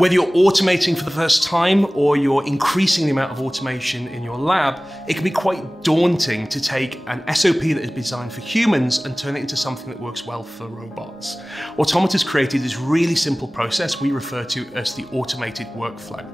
Whether you're automating for the first time or you're increasing the amount of automation in your lab, it can be quite daunting to take an SOP that is designed for humans and turn it into something that works well for robots. Automata's created this really simple process we refer to as the automated workflow.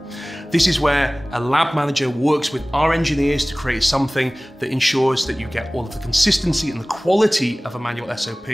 This is where a lab manager works with our engineers to create something that ensures that you get all of the consistency and the quality of a manual SOP,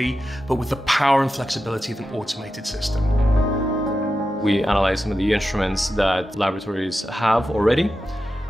but with the power and flexibility of an automated system. We analyze some of the instruments that laboratories have already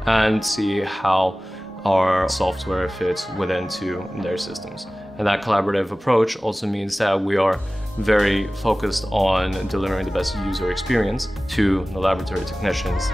and see how our software fits within to their systems. And that collaborative approach also means that we are very focused on delivering the best user experience to the laboratory technicians.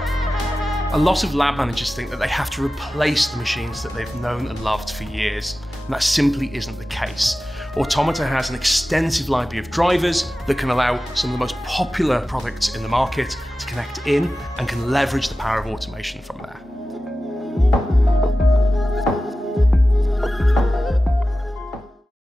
A lot of lab managers think that they have to replace the machines that they've known and loved for years, and that simply isn't the case. Automata has an extensive library of drivers that can allow some of the most popular products in the market to connect in and can leverage the power of automation from there.